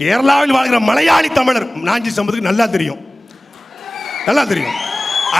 கேரளாவில் வாழ்கிற மலையாளி தமிழர். நாஞ்சி சம்பத்துக்கு நல்லா தெரியும். நல்லா தெரியும்.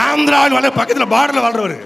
ஆந்திராவில் வாழ பக்கத்தில் பார்டரில் வாழ்றவர்.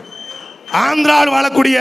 ஆந்திராவில் வாழக்கூடிய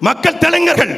மக்கள் தெலுங்கர்கள்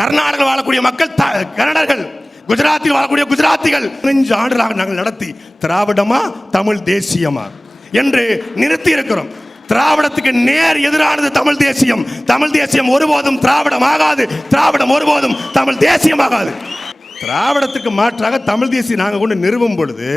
கர்நாடகாவில் வாழக்கூடிய மக்கள் கன்னடர்கள் குஜராத்தில் வாழக்கூடிய குஜராத்திகள் பதினஞ்சு ஆண்டுகளாக நாங்கள் நடத்தி திராவிடமா தமிழ் தேசியமா என்று நிறுத்தி இருக்கிறோம். திராவிடத்துக்கு நேர் எதிரானது தமிழ் தேசியம். தமிழ் தேசியம் ஒருபோதும் திராவிடம் ஆகாது திராவிடம் ஒருபோதும் தமிழ் தேசியம் ஆகாது திராவிடத்துக்கு மாற்றாக தமிழ் தேசியம் நாங்கள் கொண்டு நிறுவும் பொழுது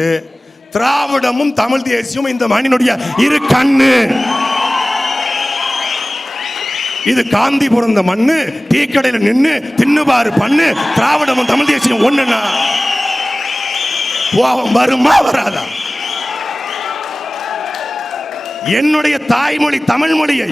திராவிடமும் தமிழ் தேசியமும் இந்த மண்ணினுடைய இரு கண்ணு. இது காந்தி பிறந்த மண்ணு டீ கடையில் நின்று தின்னுபாரு பண்ணு திராவிடமும் தமிழ் தேசியம் ஒண்ணுனா? கோபம் வருமா வராதா? என்னுடைய தாய்மொழி தமிழ் மொழியை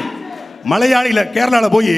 மலையாளில கேரளால போய்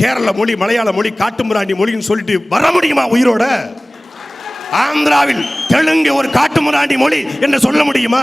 கேரள மொழி மலையாள மொழி காட்டுமிராண்டி மொழின்னு சொல்லிட்டு வர முடியுமா உயிரோட? ஆந்திராவில் தெலுங்கு ஒரு காட்டுமிராண்டி மொழி என்று சொல்ல முடியுமா?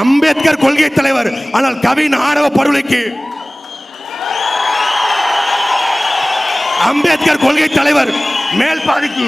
அம்பேத்கர் கொள்கை தலைவர் ஆனால் கவின் ஆணவ பருளைக்கு அம்பேத்கர் கொள்கை தலைவர் மேல் பாதிக்கு.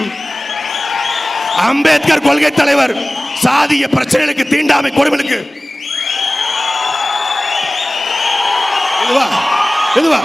அம்பேத்கர் கொள்கை தலைவர் சாதிய பிரச்சனைகளுக்கு தீண்டாமை கொடுமைகளுக்கு. இதுவா இதுவா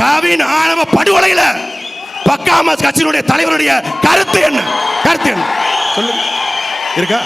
காவின் ஆணவ படுகொலையில பக்காமஸ் கட்சியினுடைய தலைவருடைய கருத்து என்ன? கருத்து என்ன? சொல்லுங்க. இருக்கா?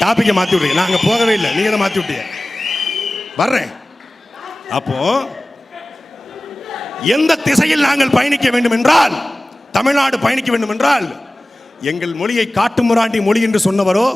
டாபிக்கை மாத்தி நான் நாங்க போகவே இல்லை. நீங்க தான் மாத்தி விட்டீங்க. வர்றேன். அப்போ எந்த திசையில் நாங்கள் பயணிக்க வேண்டும் என்றால் தமிழ்நாடு பயணிக்க வேண்டும் என்றால் எங்கள் மொழியை காட்டுமுராண்டி மொழி என்று சொன்னவரோ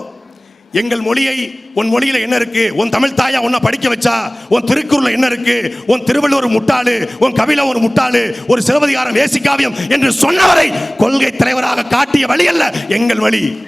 எங்கள் மொழியை உன் மொழியில் என்ன இருக்கு? உன் தமிழ் தாயா உன்னை படிக்க வச்சா உன் திருக்குறள் என்ன இருக்கு? உன் திருவள்ளுவர் முட்டாளு உன் கபில ஒரு முட்டாளு ஒரு சிலப்பதிகாரம் வேசிக்காவியம் என்று சொன்னவரை கொள்கை தலைவராக காட்டிய வழி அல்ல எங்கள் வழி.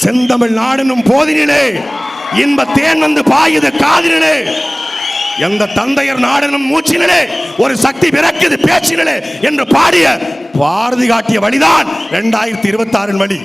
செந்தமிழ் நாடனும் போதினிலே இன்ப தேன் வந்து பாயுது காதினிலே. எந்த தந்தையர் நாடனும் மூச்சினிலே ஒரு சக்தி பிறக்குது பேச்சினிலே என்று பாடிய பாரதி காட்டிய வழிதான் இரண்டாயிரத்தி இருபத்தி ஆறின் வழி.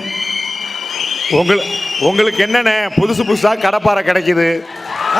உங்களை உங்களுக்கு என்னென்ன புதுசு புதுசாக கடப்பாறை கிடைக்குது?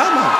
ஆமாம்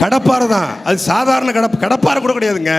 கடப்பாறை தான். அது சாதாரண கடப்ப கடப்பாறை கூட கிடையாதுங்க.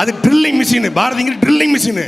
அது ட்ரில்லிங் மிஷின் பாரதிங்கிற ட்ரில்லிங் மிஷின்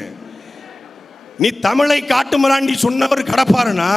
நீ தமிழை காட்டுமிராண்டி சொன்னவர் கடப்பாருன்னா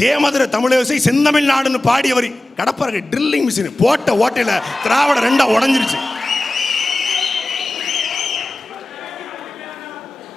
தேமதுர தமிழரசை செந்தமிழ் செந்தமிழ்நாடுன்னு பாடியவர் கடப்பாறை ட்ரில்லிங் மிஷின் போட்ட ஓட்டையில் திராவிட ரெண்டா உடஞ்சிருச்சு.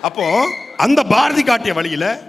அப்போ அந்த பாரதி காட்டிய வழியில்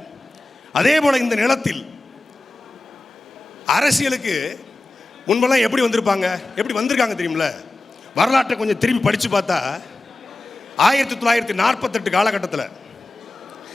அதே போல இந்த நிலத்தில் அரசியலுக்கு முன்பெல்லாம் எப்படி வந்திருப்பாங்க? எப்படி வந்திருக்காங்க தெரியுமில்ல? வரலாற்றை கொஞ்சம் திரும்பி படித்து பார்த்தா ஆயிரத்தி தொள்ளாயிரத்தி நாற்பத்தெட்டு காலகட்டத்தில்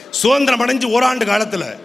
சுதந்திரம் அடைஞ்சு ஓராண்டு காலத்தில்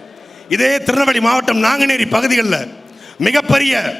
இதே திருநெல்வேலி மாவட்டம் நாங்குநேரி பகுதிகளில் மிகப்பெரிய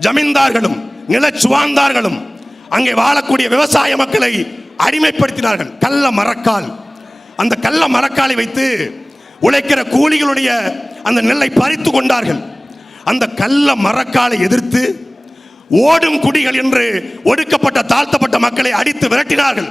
ஜமீன்தார்களும் நிலச்சுவாந்தார்களும் அங்கே வாழக்கூடிய விவசாய மக்களை அடிமைப்படுத்தினார்கள். கள்ள மரக்கால். அந்த கள்ள மரக்காலை வைத்து உழைக்கிற கூலிகளுடைய அந்த நெல்லை பறித்து கொண்டார்கள். அந்த கள்ள மரக்காலை எதிர்த்து ஓடும் குடிகள் என்று ஒடுக்கப்பட்ட தாழ்த்தப்பட்ட மக்களை அடித்து விரட்டினார்கள்.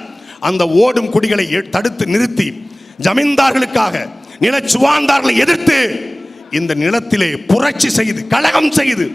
அந்த ஓடும் குடிகளை தடுத்து நிறுத்தி ஜமீன்தார்களுக்காக நிலச்சுவாந்தார்களை எதிர்த்து இந்த நிலத்திலே புரட்சி செய்து கலகம் செய்து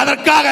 அதற்காக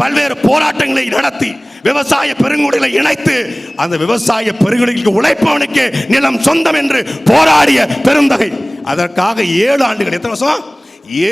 பல்வேறு போராட்டங்களை நடத்தி விவசாய பெருங்குடிகளை இணைத்து அந்த விவசாய பெருங்குடிகளுக்கு உழைப்பவனுக்கு நிலம் சொந்தம் என்று போராடிய பெருந்தகை. அதற்காக ஏழு ஆண்டுகள் எத்தனை வருஷம்?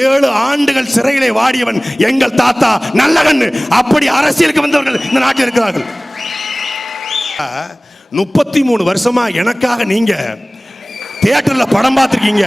ஏழு ஆண்டுகள் சிறையிலே வாடியவன் எங்கள் தாத்தா நல்லகண்ணு அப்படி அரசியலுக்கு வந்தவர்கள் இந்த நாட்டில் இருக்கிறார்கள். முப்பத்தி மூணு வருஷமா எனக்காக நீங்க தியேட்டர்ல படம் பார்த்துருக்கீங்க.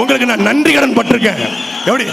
உங்களுக்கு நான் நன்றி கடன் பட்டிருக்கேன். எப்படி?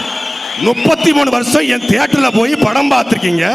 முப்பத்தி மூணு வருஷம் என் தியேட்டர்ல போய் படம் பார்த்துருக்கீங்க.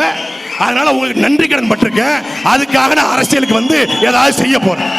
அதனால உங்களுக்கு நன்றி கடன் பட்டிருக்கேன். அதுக்காக நான் அரசியலுக்கு வந்து ஏதாவது செய்ய போறேன்.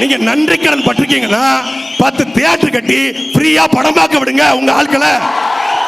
நீங்க நன்றி கடன் பட்டிருக்கீங்கன்னா பத்து தியேட்டர் கட்டி ஃப்ரீயா படம் பார்க்க விடுங்க உங்க ஆட்களை.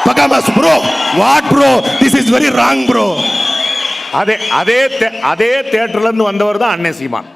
பக்காமாஸ் bro what bro this is very wrong bro அதே அதே அதே தேட்டர்ல இருந்து வந்தவர் தான் அன்னை சீமான்.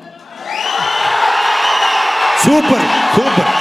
சூப்பர் சூப்பர்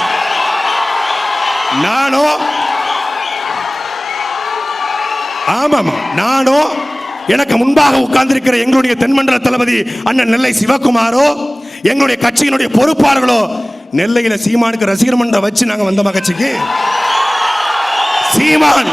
நானோ ஆமாம் நானோ எனக்கு முன்பாக உட்கார்ந்திருக்கிற எங்களுடைய தென்மண்டல தளபதி அண்ணன் நெல்லை சிவகுமாரோ எங்களுடைய கட்சியினுடைய பொறுப்பாளர்களோ நெல்லையில சீமானுக்கு ரசிகர் மன்றம் வச்சு நாங்க வந்தோமா கட்சிக்கு? சீமான்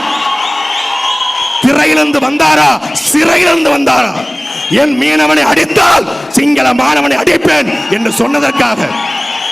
திரையிலிருந்து வந்தாரா? சிறையிலிருந்து வந்தாரா? என் மீனவனை அடித்தால் சிங்கள மாணவனை அடிப்பேன் என்று சொன்னதற்காக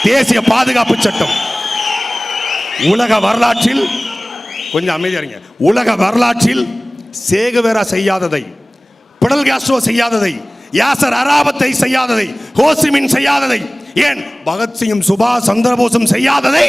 தேசிய பாதுகாப்பு சட்டம். உலக வரலாற்றில் கொஞ்சம் அமைதியா இருங்க. உலக வரலாற்றில் சேகவேரா செய்யாததை பிடல் காஸ்ட்ரோ செய்யாததை யாசர் அராபத்தை செய்யாததை ஹோசிமின் செய்யாததை ஏன் பகத்சிங்கும் சுபாஷ் சந்திரபோஸும் செய்யாததை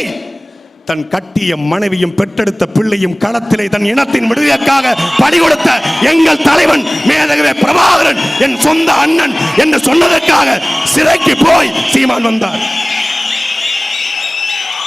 தன் கட்டிய மனைவியும் பெற்றெடுத்த பிள்ளையும் களத்திலே தன் இனத்தின் விடுதலைக்காக பணி கொடுத்த எங்கள் தலைவன் மேதகவே பிரபாகரன் என் சொந்த அண்ணன் என்று சொன்னதற்காக சிறைக்கு போய் சீமான் வந்தார்.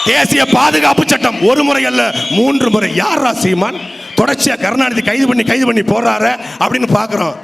தேசிய பாதுகாப்பு சட்டம் ஒரு முறை அல்ல மூன்று முறை. யாரா சீமான்? தொடர்ச்சியாக கருணாநிதி கைது பண்ணி கைது பண்ணி போடுறாரு அப்படின்னு பார்க்குறோம்.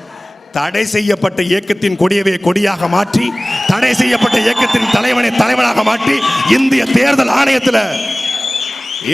தடை செய்யப்பட்ட இயக்கத்தின் கொடியவே கொடியாக மாற்றி தடை செய்யப்பட்ட இயக்கத்தின் தலைவனை தலைவனாக மாற்றி இந்திய தேர்தல் ஆணையத்தில்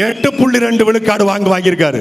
எட்டு புள்ளி ரெண்டு விழுக்காடு வாங்கி வாங்கியிருக்காரு.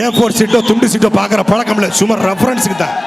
ஏ ஃபோர் சீட்டோ துண்டு சீட்டோ பார்க்குற பழக்கம் இல்லை. சும்மா ரெஃபரன்ஸுக்கு தான்.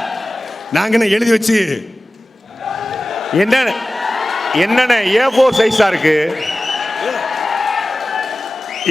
நாங்கள் என்ன எழுதி வச்சு என்ன என்னென்ன ஏ ஃபோர் சைஸாக இருக்குது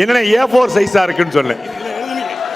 என்ன ஏ ஃபோர் சைஸா இருக்குன்னு சொல்லு.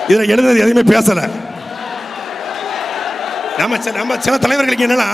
இதில் எழுதுனது எதுவுமே பேசலை. நம்ம நம்ம சில தலைவர்களுக்கு என்னன்னா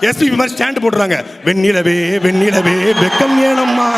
எஸ்பிபி மாதிரி ஸ்டாண்ட் போட்டுறாங்க. வெண்ணிலவே வெண்ணிலவே வெக்கம் ஏனம்மா.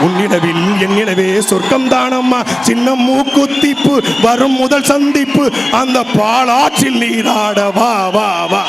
உன்னிடவில் என்னிடவே சொர்க்கம் தானம்மா. சின்ன மூக்குத்திப்பு வரும் முதல் சந்திப்பு. அந்த பாலாற்றில் நீராட வா வா வா.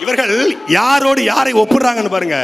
இவர்கள் யாரோடு யாரை ஒப்புறாங்கன்னு பாருங்க.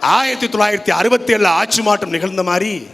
ஆயிரத்தி தொள்ளாயிரத்தி அறுபத்தி ஏழுல ஆட்சி மாற்றம் நிகழ்ந்த மாதிரி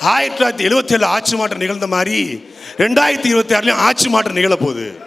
ஆயிரத்தி தொள்ளாயிரத்தி எழுபத்தி ஏழு ஆட்சி மாற்றம் நிகழ்ந்த மாதிரி ரெண்டாயிரத்தி இருபத்தி ஆறுலயும் ஆட்சி மாற்றம் நிகழ போகுது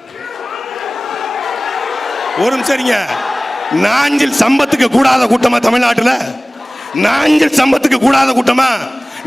ஒரு நிமிஷம் நாஞ்சில் சம்பத்துக்கு கூடாத கூட்டமா தமிழ்நாட்டில்? நாஞ்சில் சம்பத்துக்கு கூடாத கூட்டமா?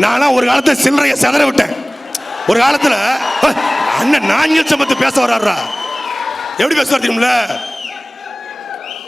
நான்லாம் ஒரு காலத்தில் சில்லறையை செதற விட்டேன். ஒரு காலத்தில் அண்ணன் நாஞ்சில் சம்பத்து பேச வர்றாரா எப்படி பேசுவார் தெரியுமில்ல?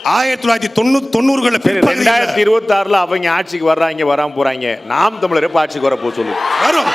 ஆயிரத்தி தொள்ளாயிரத்தி தொண்ணூத்தி தொண்ணூறுகளில் சரி ரெண்டாயிரத்தி இருபத்தி ஆறுல அவங்க ஆட்சிக்கு வர்றாங்க வராம போறாங்க. நாம் தமிழர் ஆட்சிக்கு வர போ சொல்லு. வரும்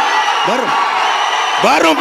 வரும் வரும்.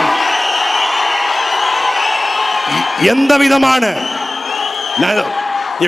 எந்த விதமான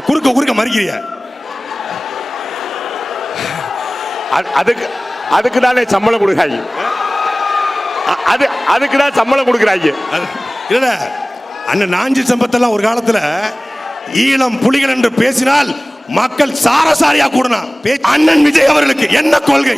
குறுக்க குறுக்க மறிக்கிறிய? அது- அதுக்கு அதுக்கு தானே சம்பளம் கொடுக்குறாங்க. அது அதுக்கு தான் சம்பளம் கொடுக்குறாங்க. இல்ல அண்ணன் நாஞ்சி சம்பத்தெல்லாம் ஒரு காலத்துல ஈழம் புலிகள் என்று பேசினால் மக்கள் சாரசாரியா கூடனா. அண்ணன் விஜய் அவர்களுக்கு என்ன கொள்கை?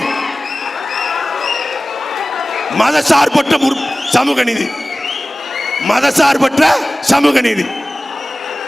மதசார்பற்ற சமூக நீதி. மதசார்பற்ற சமூக நீதி.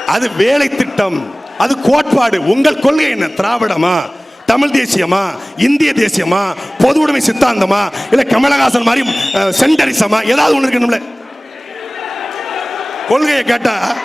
அது வேலை திட்டம். அது கோட்பாடு. உங்கள் கொள்கை என்ன? திராவிடமா? தமிழ் தேசியமா? இந்திய தேசியமா? பொது உடைமை சித்தாந்தமா? இல்ல கமலஹாசன் மாதிரி சென்டரிசமா? ஏதாவது ஒன்று இருக்கணும்ல. கொள்கையை கேட்டா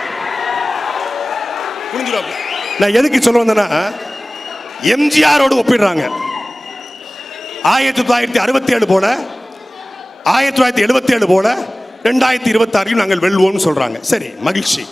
புரிஞ்சிருவாப்ல. நான் எதுக்கு சொல்ல வந்தேன்னா எம்ஜிஆரோடு ஒப்பிடுறாங்க. ஆயிரத்தி தொள்ளாயிரத்தி அறுபத்தி ஏழு போல ஆயிரத்தி தொள்ளாயிரத்தி எழுபத்தி ஏழு போல ரெண்டாயிரத்தி இருபத்தாறையும் நாங்கள் வெல்வோம்னு சொல்றாங்க. சரி மகிழ்ச்சி.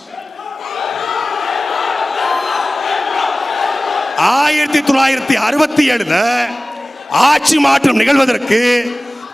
ஆயிரத்தி தொள்ளாயிரத்தி அறுபத்தி ஏழுல ஆட்சி மாற்றம் நிகழ்வதற்கு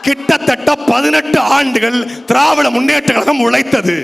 கிட்டத்தட்ட பதினெட்டு ஆண்டுகள் திராவிட முன்னேற்ற கழகம் உழைத்தது.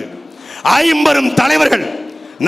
ஐம்பெரும் தலைவர்கள்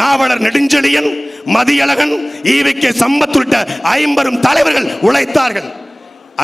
நாவலர் நெடுஞ்செழியன் மதியழகன் ஈவிக்கே சம்பத் உள்ளிட்ட ஐம்பெரும் தலைவர்கள் உழைத்தார்கள்.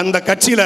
அந்த கட்சியில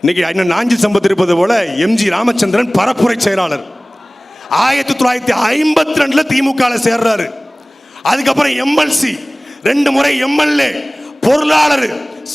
இன்னைக்கு இன்னும் நாஞ்சி சம்பத் இருப்பது போல எம்ஜி ராமச்சந்திரன் பரப்புரை செயலாளர். ஆயிரத்தி தொள்ளாயிரத்தி ஐம்பத்தி ரெண்டுல திமுக சேர்றாரு. அதுக்கப்புறம் எம்எல்சி ரெண்டு முறை எம்எல்ஏ பொருளாளர்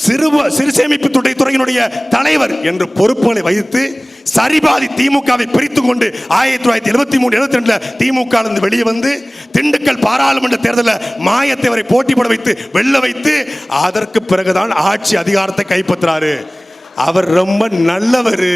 சிறு சிறு சேமிப்பு துறை துறையினுடைய தலைவர் என்று பொறுப்புகளை வைத்து சரிபாதி திமுகவை பிரித்து கொண்டு ஆயிரத்தி தொள்ளாயிரத்தி எழுபத்தி மூணு எழுபத்தி ரெண்டுல திமுக இருந்து வெளியே வந்து திண்டுக்கல் பாராளுமன்ற தேர்தலில் மாயத்தேவரை போட்டி போட வைத்து வெல்ல வைத்து அதற்கு பிறகுதான் ஆட்சி அதிகாரத்தை கைப்பற்றுறாரு. அவர் ரொம்ப நல்லவர்.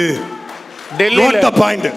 பாயிண்ட்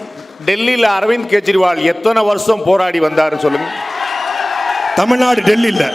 டெல்லியில அரவிந்த் கெஜ்ரிவால் எத்தனை வருஷம் போராடி வந்தாருன்னு சொல்லுங்க? தமிழ்நாடு டெல்லி இல்ல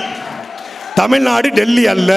தமிழ்நாடு டெல்லி அல்ல.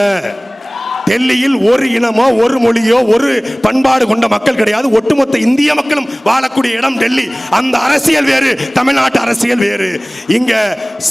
டெல்லியில் ஒரு இனமோ ஒரு மொழியோ ஒரு பண்பாடு கொண்ட மக்கள் கிடையாது. ஒட்டுமொத்த இந்திய மக்களும் வாழக்கூடிய இடம் டெல்லி. அந்த அரசியல் வேறு தமிழ்நாட்டு அரசியல் வேறு. இங்க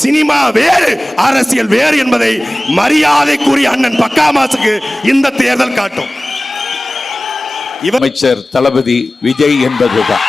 சினிமா வேறு அரசியல் வேறு என்பதை மரியாதைக்குரிய அண்ணன் பக்காமாசுக்கு இந்த தேர்தல் காட்டும். அமைச்சர் தளபதி விஜய் என்பதுதான்.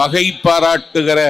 பகை பாராட்டுகிற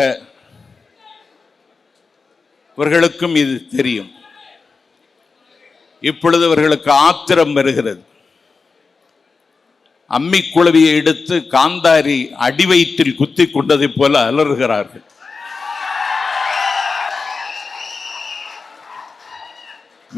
இவர்களுக்கும் இது தெரியும். இப்பொழுது அவர்களுக்கு ஆத்திரம் வருகிறது. அம்மி குழவியை எடுத்து காந்தாரி அடிவயிற்றில் குத்தி கொண்டதைப் போல அலறுகிறார்கள்.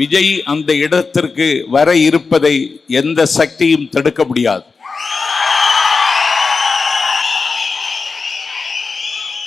விஜய் அந்த இடத்திற்கு வர இருப்பதை எந்த சக்தியும் தடுக்க முடியாது.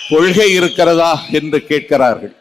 கொள்கை இருக்கிறதா என்று கேட்கிறார்கள்.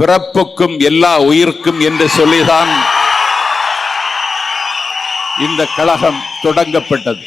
பிறப்புக்கும் எல்லா உயிர்க்கும் என்று சொல்லிதான் இந்த கழகம் தொடங்கப்பட்டது.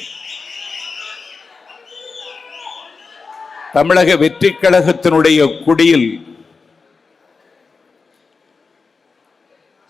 தமிழக வெற்றி கழகத்தினுடைய குடியில்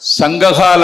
சங்ககால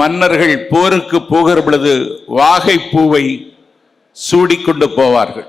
மன்னர்கள் போருக்கு போகிற பொழுது வாகைப்பூவை சூடிக்கொண்டு போவார்கள்.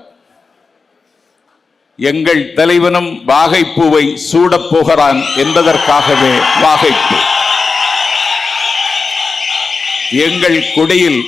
எங்கள் தலைவனும் வாகைப்பூவை சூடப் போகிறான் என்பதற்காகவே வாகைப்பூ. எங்கள் குடியில்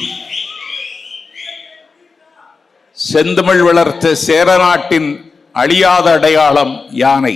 செந்தமிழ் வளர்த்த சேரநாட்டின் அழியாத அடையாளம் யானை.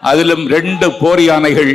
அதிலும் ரெண்டு போர் யானைகள்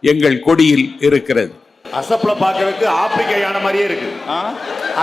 எங்கள் கொடியில் இருக்கிறது. அசப்ல பாக்குறதுக்கு ஆப்பிரிக்க யானை மாதிரியே இருக்கு.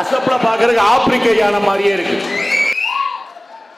அசப்ல பாக்குறதுக்கு ஆப்பிரிக்க யானை மாதிரியே இருக்கு.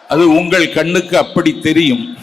அது உங்கள் கண்ணுக்கு அப்படி தெரியும்.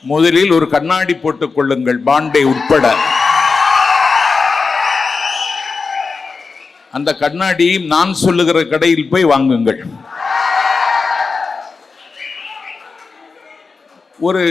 முதலில் ஒரு கண்ணாடி போட்டுக் கொள்ளுங்கள் பாண்டே உட்பட. அந்த கண்ணாடியும் நான் சொல்லுகிற கடையில் போய் வாங்குங்கள். ஒரு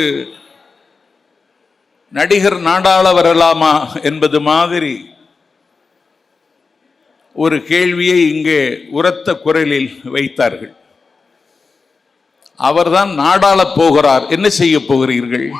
நடிகர் நாடாள வரலாமா என்பது மாதிரி ஒரு கேள்வியை இங்கே உரத்த குரலில் வைத்தார்கள். அவர்தான் நாடாளப் போகிறார். என்ன செய்ய போகிறீர்கள்?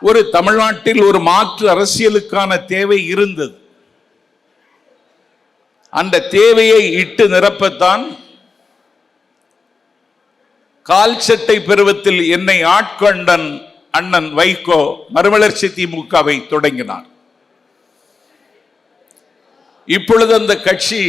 ஒரு தமிழ்நாட்டில் ஒரு மாற்று அரசியலுக்கான தேவை இருந்தது. அந்த தேவையை இட்டு நிரப்பத்தான் கால் சட்டை பருவத்தில் என்னை ஆட்கொண்டன் அண்ணன் வைகோ மறுமலர்ச்சி திமுகவை தொடங்கினார். இப்பொழுது அந்த கட்சி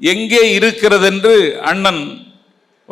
எங்கே இருக்கிறது என்று அண்ணன்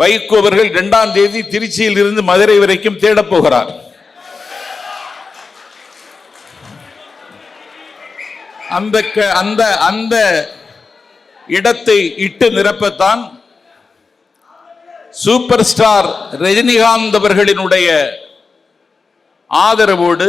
வைகோ அவர்கள் இரண்டாம் தேதி திருச்சியில் இருந்து மதுரை வரைக்கும் தேடப் போகிறார். அந்த அந்த அந்த இடத்தை இட்டு நிரப்பத்தான் சூப்பர் ஸ்டார் ரஜினிகாந்த் அவர்களினுடைய ஆதரவோடு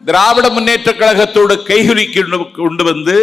திராவிட முன்னேற்ற கழகத்தோடு கைகுலுக்கி கொண்டு வந்து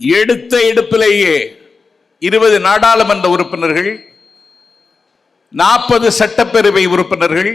எடுத்த எடுப்பிலேயே இருபது நாடாளுமன்ற உறுப்பினர்கள் நாற்பது சட்டப்பேரவை உறுப்பினர்கள்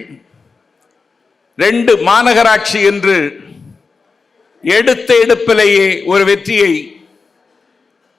ரெண்டு மாநகராட்சி என்று எடுத்த எடுப்பிலேயே ஒரு வெற்றியை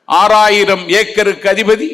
ஆறாயிரம் ஏக்கருக்கு அதிபதி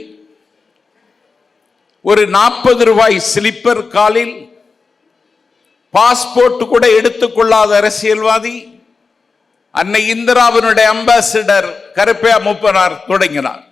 ஒரு நாற்பது ரூபாய் ஸ்லிப்பர் காலில் பாஸ்போர்ட் கூட எடுத்துக்கொள்ளாத அரசியல்வாதி அன்னை இந்திராவினுடைய அம்பாசிடர் கருப்பையா மூப்பனார் தொடங்கினார்.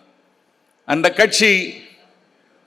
அந்த கட்சி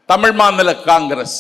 தமிழ் மாநில காங்கிரஸ்.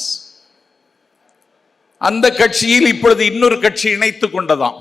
அந்த கட்சியில் இப்பொழுது இன்னொரு கட்சி இணைத்து கொண்டதாம்.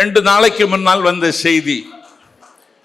ரெண்டு நாளைக்கு முன்னால் வந்த செய்தி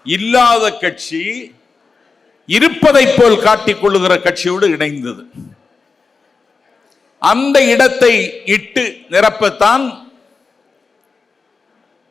இல்லாத கட்சி இருப்பதை போல் காட்டிக் கொள்ளுகிற கட்சியோடு இணைந்தது. அந்த இடத்தை இட்டு நிரப்பத்தான்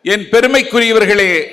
என் பெருமைக்குரியவர்களே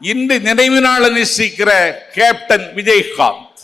இன்று நினைவு நாள் அனுஷ்டிக்கிற கேப்டன் விஜயகாந்த்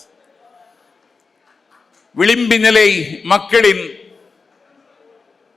விளிம்பி நிலை மக்களின்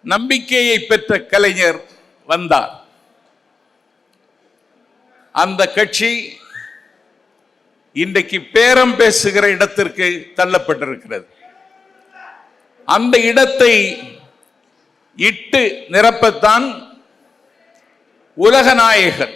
நம்பிக்கையை பெற்ற கலைஞர் வந்தார். அந்த கட்சி இன்றைக்கு பேரம் பேசுகிற இடத்திற்கு தள்ளப்பட்டிருக்கிறது. அந்த இடத்தை இட்டு நிரப்பத்தான் உலக நாயகன்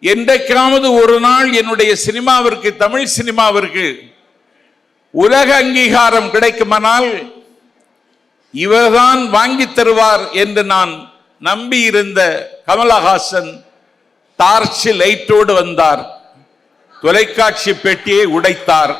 என்றைக்காவது ஒரு நாள் என்னுடைய சினிமாவிற்கு தமிழ் சினிமாவிற்கு உலக அங்கீகாரம் கிடைக்குமானால் இவர்தான் வாங்கி தருவார் என்று நான் நம்பியிருந்த கமலஹாசன் டார்ச் லைட்டோடு வந்தார். தொலைக்காட்சி பெட்டியை உடைத்தார்.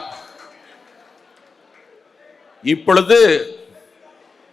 இப்பொழுது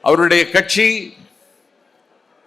அவருடைய கட்சி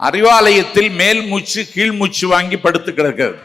அறிவாலயத்தில் மேல் மூச்சு கீழ் மூச்சு வாங்கி படுத்து கிடக்கிறது.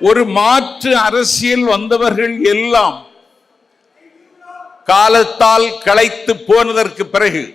ஒரு மாற்று அரசியல் வந்தவர்கள் எல்லாம் காலத்தால் களைத்து போனதற்கு பிறகு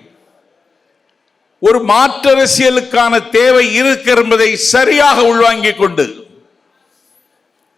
ஒரு மாற்று அரசியலுக்கான தேவை இருக்கு என்பதை சரியாக உள்வாங்கிக் கொண்டு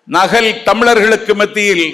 நகல் தமிழர்களுக்கு மத்தியில்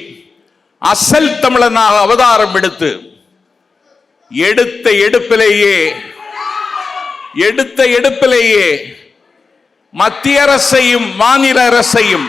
அசல் தமிழனாக அவதாரம் எடுத்து எடுத்த எடுப்பிலேயே எடுத்த எடுப்பிலேயே மத்திய அரசையும் மாநில அரசையும்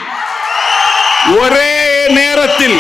ஒரே நேரத்தில்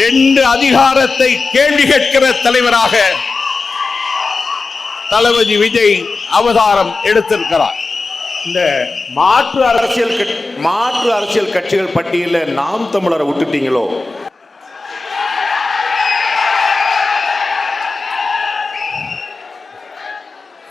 ரெண்டு அதிகாரத்தை கேள்வி கேட்கிற தலைவராக தளபதி விஜய் அவதாரம் எடுத்திருக்கிறார். இந்த மாற்று அரசியல் மாற்று அரசியல் கட்சிகள் பட்டியலில் நாம் தமிழரை விட்டுட்டீங்களோ?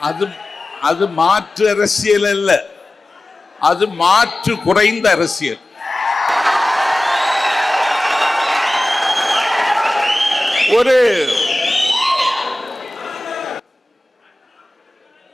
அது அது மாற்று அரசியல் அல்ல. அது மாற்று குறைந்த அரசியல். ஒரு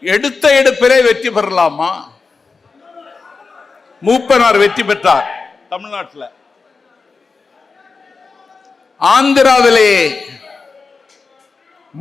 எடுத்த எடுப்பிலே வெற்றி பெறலாமா? மூப்பனார் வெற்றி பெற்றார். தமிழ்நாட்டில். ஆந்திராவிலே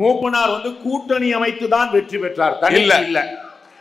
மூப்பனார் வந்து கூட்டணி அமைத்து தான் வெற்றி பெற்றார். இல்ல. இல்ல.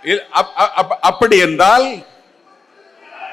இல்- அப்- அப்- அப்- அப்படி என்றால்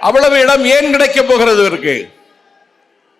அவ்வளவு இடம் ஏன் கிடைக்க போகிறது இவருக்கு?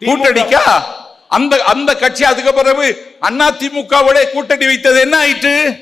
கூட்டணிக்கா? அந்த அந்த கட்சி அதுக்கு பிறகு அண்ணா திமுகவோட கூட்டணி வைத்தது என்ன ஆயிற்று?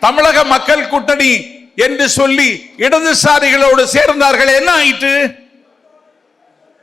தமிழக மக்கள் கூட்டணி என்று சொல்லி இடதுசாரிகளோடு சேர்ந்தார்கள். என்ன ஆயிற்று?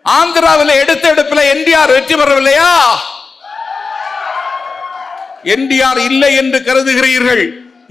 ஆந்திராவில் எடுத்த எடுப்பில் என்டிஆர் வெற்றி பெறவில்லையா? என்டிஆர் இல்லை என்று கருதுகிறீர்கள்.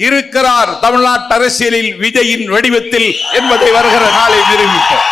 இருக்கிறார் தமிழ்நாட்டு அரசியலில் விஜயின் வடிவத்தில் என்பதை வருகிற நாளை நிரூபிப்போம்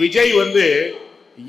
விஜய் வந்து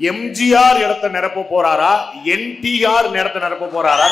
எம்ஜிஆர் இடத்தை நிரப்ப போறாரா? என்டிஆர் நேரத்தை நிரப்ப போறாரா?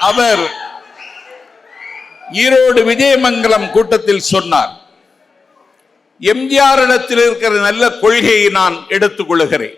அவர் ஈரோடு விஜயமங்கலம் கூட்டத்தில் சொன்னார் எம்ஜிஆர் இடத்தில் இருக்கிற நல்ல கொள்கையை நான் எடுத்துக் கொள்கிறேன்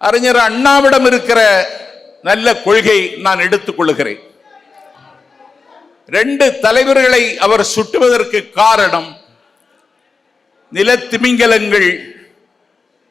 அறிஞர் அண்ணாவிடம் இருக்கிற நல்ல கொள்கை நான் எடுத்துக் கொள்கிறேன் ரெண்டு தலைவர்களை அவர் சுட்டுவதற்கு காரணம் நிலத்திமிங்கலங்கள்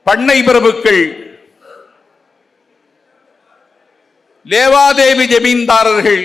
பண்ணை பிரபுக்கள் லேவாதேவி ஜமீன்தாரர்கள்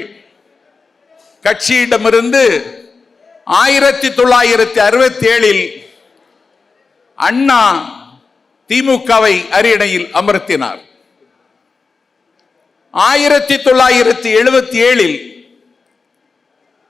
கட்சியிடமிருந்து ஆயிரத்தி தொள்ளாயிரத்தி அறுபத்தி ஏழில் அண்ணா திமுகவை அரியணையில் அமர்த்தினார். ஆயிரத்தி தொள்ளாயிரத்தி எழுபத்தி ஏழில்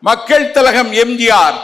மக்கள் தலகம் எம்ஜிஆர்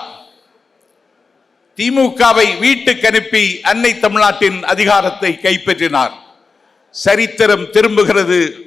திமுகவை வீட்டுக்கு அனுப்பி அன்னை தமிழ்நாட்டின் அதிகாரத்தை கைப்பற்றினார். சரித்திரம் திரும்புகிறது.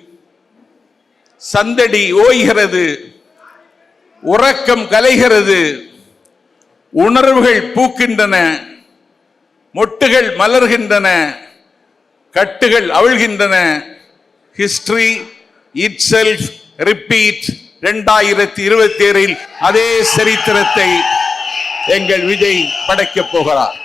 சந்தடி ஓய்கிறது. உறக்கம் கலைகிறது. உணர்வுகள் பூக்கின்றன. மொட்டுகள் மலர்கின்றன. கட்டுகள் அவிழ்கின்றன. ஹிஸ்டரி இட் செல்ஃப் ரிப்பீட் ரெண்டாயிரத்தி இருபத்தி ஏழில் அதே சரித்திரத்தை எங்கள் விஜய் படைக்கப் போகிறார்.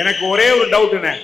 எனக்கு ஒரே ஒரு டவுட்னே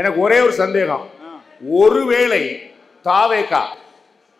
எனக்கு ஒரே ஒரு சந்தேகம். ஒருவேளை தாவேகா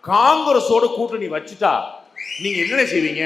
காங்கிரஸோட கூட்டணி வச்சுட்டா நீங்க என்ன செய்வீங்க?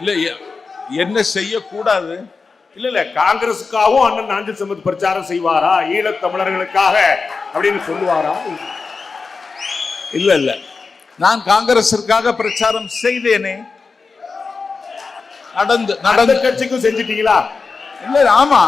இல்ல என்ன செய்யக்கூடாது? இல்ல இல்ல காங்கிரஸுக்காகவும் அண்ணன் நாஞ்சில் சம்பத் பிரச்சாரம் செய்வாரா? ஈழத் தமிழர்களுக்காக அப்படின்னு சொல்லுவாரா? இல்ல இல்ல. நான் காங்கிரசிற்காக பிரச்சாரம் செய்தேனே. நடந்து நடந்து. கட்சிக்கும் செஞ்சிட்டீங்களா? இல்ல ஆமா.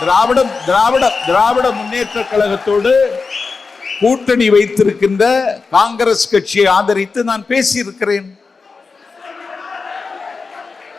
திராவிட திராவிட திராவிட முன்னேற்ற கழகத்தோடு கூட்டணி வைத்திருக்கின்ற காங்கிரஸ் கட்சியை ஆதரித்து நான் பேசியிருக்கிறேன்.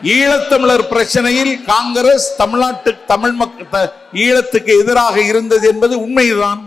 ஈழத்தமிழர் பிரச்சனையில் காங்கிரஸ் தமிழ்நாட்டு தமிழ் மக்கள் ஈழத்துக்கு எதிராக இருந்தது என்பது உண்மைதான்.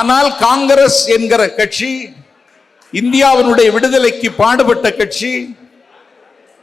ஆனால் காங்கிரஸ் என்கிற கட்சி இந்தியாவினுடைய விடுதலைக்கு பாடுபட்ட கட்சி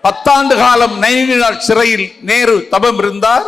பத்தாண்டு காலம் நைனிடால் சிறையில் நேரு தபம் இருந்தார்.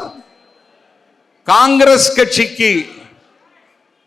காங்கிரஸ் கட்சிக்கு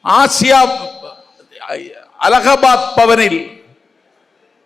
ஆசியா அலகாபாத் பவனில்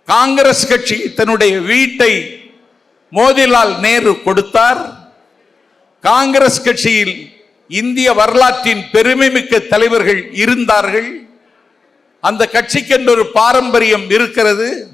காங்கிரஸ் கட்சி தன்னுடைய வீட்டை மோதிலால் நேரு கொடுத்தார். காங்கிரஸ் கட்சியில் இந்திய வரலாற்றின் பெருமைமிக்க தலைவர்கள் இருந்தார்கள். அந்த கட்சிக்கென்று ஒரு பாரம்பரியம் இருக்கிறது.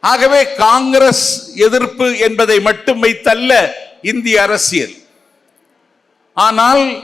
ஆகவே காங்கிரஸ் எதிர்ப்பு என்பதை மட்டும் வைத்தல்ல இந்திய அரசியல். ஆனால்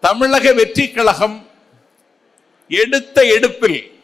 தமிழக வெற்றி கழகம் எடுத்த எடுப்பில்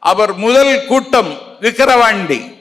அவர் முதல் கூட்டம் விக்கிரவாண்டி.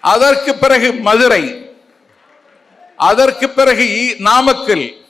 அதற்கு பிறகு மதுரை. அதற்கு பிறகு ஈ- நாமக்கல்.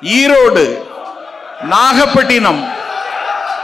ஈரோடு. நாகப்பட்டினம்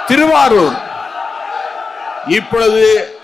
திருவாரூர். இப்பொழுது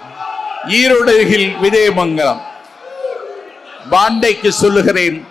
ஈரோடு அருகில் விஜயமங்கலம். பாண்டைக்கு சொல்லுகிறேன்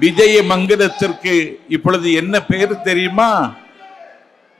விஜயமங்கலத்திற்கு இப்பொழுது என்ன பெயர் தெரியுமா?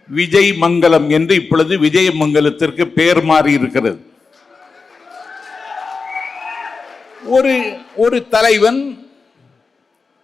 விஜய் மங்கலம் என்று இப்பொழுது விஜயமங்கலத்திற்கு பெயர் மாறி இருக்கிறது. ஒரு ஒரு தலைவன்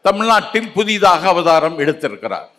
தமிழ்நாட்டில் புதிதாக அவதாரம் எடுத்திருக்கிறார்.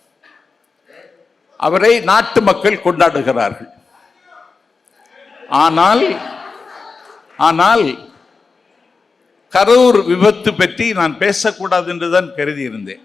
அவரை நாட்டு மக்கள் கொண்டாடுகிறார்கள். ஆனால் ஆனால் கரூர் விபத்து பற்றி நான் பேசக்கூடாது என்றுதான் கருதி இருந்தேன்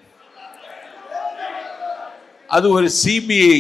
அது ஒரு சிபிஐ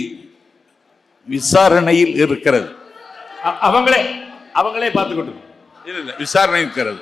விசாரணையில் இருக்கிறது. அவங்களே அவங்களே பார்த்துக்கிட்டு இல்ல, இல்ல, விசாரணை இருக்கிறது.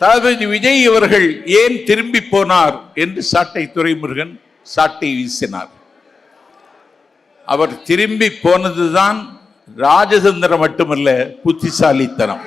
தளபதி விஜய் அவர்கள் ஏன் திரும்பி போனார் என்று சாட்டை துரைமுருகன் சாட்டை வீசினார் அவர் திரும்பி போனதுதான் ராஜதந்திரம் மட்டுமல்ல புத்திசாலித்தனம்.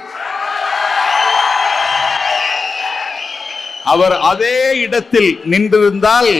அவர் அதே இடத்தில் நின்றிருந்தால்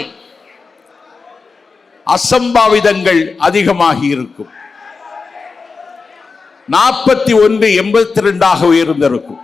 அசம்பாவிதங்கள் அதிகமாகி இருக்கும் நாற்பத்தி ஒன்று எண்பத்தி ரெண்டாக உயர்ந்திருக்கும்.